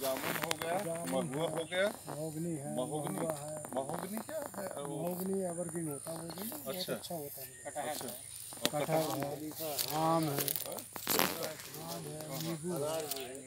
जामुन हो गया महुआ हो गया। महोगनी है महोगनी महोगनी क्या है? महोगनी एवरग्रीन होता है वो अच्छा। अच्छा होता है। अच्छा। कटहल। है। आम है। आम है। नींबू है। हाँ।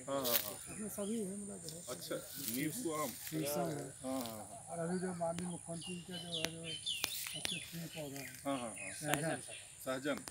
हाँ हाँ सभी है मतलब अच्छा नींबू आम। शीशम है। हाँ हाँ हाँ। और अभी जो माननीय मुख्यमंत्री का जो है जो सबसे प्रिय पौधा है। हाँ हाँ हाँ। सहजन। सहजन।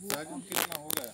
सहजन कितना हो गया?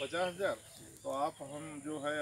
पचास के हज़ार। तो आप हम जो है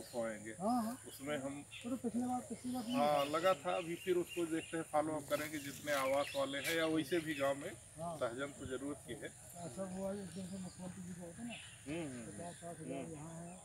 उठवाएँगे हाँ हाँ। उसमें हम पिछले बार पिछली बार हाँ लगा था अभी फिर उसको देखते हैं फॉलो अप करेंगे जितने आवास वाले हैं या वैसे भी गाँव में। हाँ। सहजन तो ज़रूरत की है।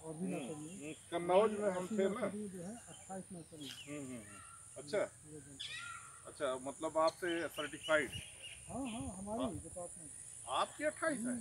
को कन्नौज में हम थे ना। हम्म, हम्म, हम्म। अच्छा। अच्छा मतलब आपसे सर्टिफाइड हाँ हाँ हमारी डिपार्टमेंट आपके अट्ठाईस है?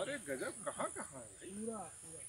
अरे गजब कहाँ कहाँ है? भाई पूरा पूरा।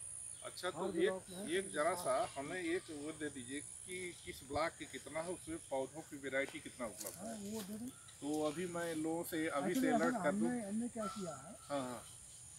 अच्छा तो एक एक जरा सा हमें एक वो दे दीजिए कि किस ब्लॉक के कितना है उसमें पौधों की वैरायटी कितना उपलब्ध हाँ? है वो दे दें। तो अभी मैं लोगों से अभी से अलर्ट कर दूँ। हमने क्या किया है हाँ हाँ।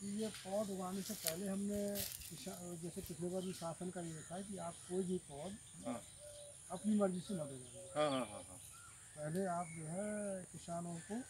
कि ये पौध उगाने से पहले हमने जैसे पिछले बार भी शासन का ये था कि आप कोई भी पौध हाँ। अपनी मर्ज़ी से न हाँ हाँ हाँ हाँ। पहले आप जो है किसानों को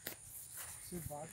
से बात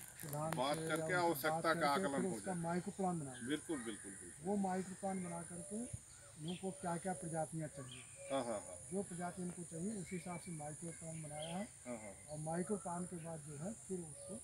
बात करके आवश्यकता का आकलन हो जाए। माइक्रो प्लान बनाएँगे बिल्कुल बिल्कुल वो माइक्रो प्लान बना करके लोगों को क्या क्या प्रजातियाँ चाहिए। हाँ हाँ हाँ। जो प्रजाति इनको चाहिए उस हिसाब से माइक्रो प्लान बनाया है। हाँ हाँ और माइक्रो प्लान के बाद जो है फिर उसको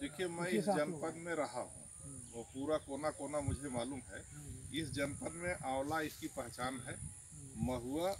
देखिए मैं इस जनपद में रहा हूँ। हम्म, वो पूरा कोना कोना मुझे मालूम है। हम्म, इस जनपद में आंवला इसकी पहचान है। हम्म, महुआ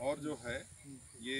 और जो है हम्म, ये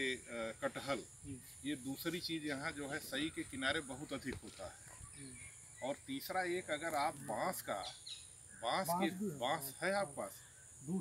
कटहल हम्म, ये दूसरी चीज़ यहाँ जो है सही के किनारे बहुत अधिक होता है। हम्म। और तीसरा एक अगर आप बाँस का बाँस की है, बाँस है। आपके पास।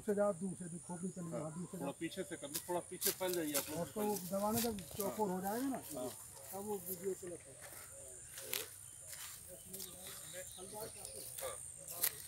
से जाओ देखो भी करनी वहाँ दूर से थोड़ा पीछे से कर थोड़ा पीछे फैल जाइए आप और लोग। दबाने जब चौकोर हो। जाएगा ना? हाँ। तब वो वीडियो लगता है।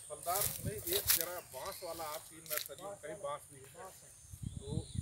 फलदार नहीं एक जरा बाँस वाला आपकी नर्सरी में कहीं बाँस भी है तो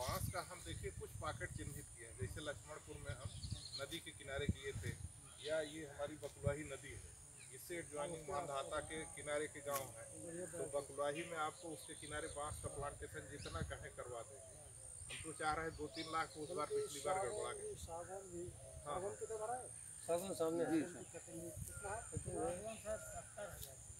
बाँस का हम देखिए कुछ पॉकेट चिन्हित किए हैं। जैसे लक्ष्मणपुर में हम नदी के किनारे किए थे या ये हमारी बकुलाही नदी है। इससे ज्वाइनिंग मानधाता के किनारे के गाँव है। तो बकुलाही में आपको उसके किनारे बाँस का प्लांटेशन जितना कहें करवा देंगे। हम तो चाह रहे हैं दो तीन लाख उस बार पिछली बार गड़बड़ा गए सागौन हाँ। सामने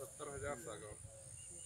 सत्तर हज़ार। सागौन।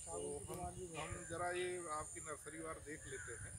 तो हम हम जरा ये आपकी नर्सरी वार देख लेते हैं।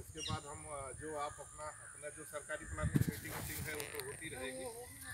उसके बाद हम जो आप अपना अपना जो सरकारी प्लानिंग मीटिंग वीटिंग है, वो तो होती रहेगी।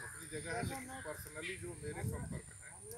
अपनी जगह है, लेकिन पर्सनली जो मेरे संपर्क है। है।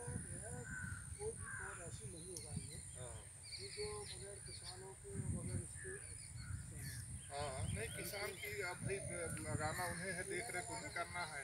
हाँ नहीं, किसान की अब भी लगाना उन्हें है देख रेख उन्हें करना है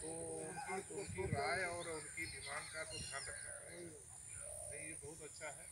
तो उनकी उनकी राय और उनकी डिमांड का तो ध्यान रखना पड़ेगा। नहीं, ये बहुत अच्छा है।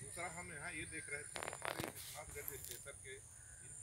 दूसरा, हम यहाँ ये देख रहे थे, हमारे विश्वनाथगंज स्टेशन के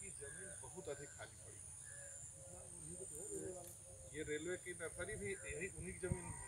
इनकी ज़मीन बहुत अधिक खाली पड़ी। है ये रेलवे की नर्सरी भी यही उन्हीं की ज़मीन है।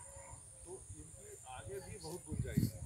तो इनकी आगे भी बहुत गुंजाइश है।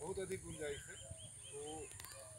बहुत अधिक गुंजाइश है। तो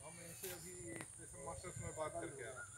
हम इनसे अभी स्टेशन मास्टर से मैं बात करके आ रहा हूँ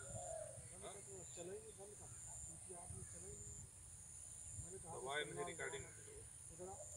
हाँ?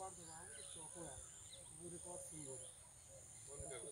बार दबाओगे तो चौको है। वो रिकॉर्ड फ्री होगा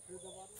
फिर दबा दो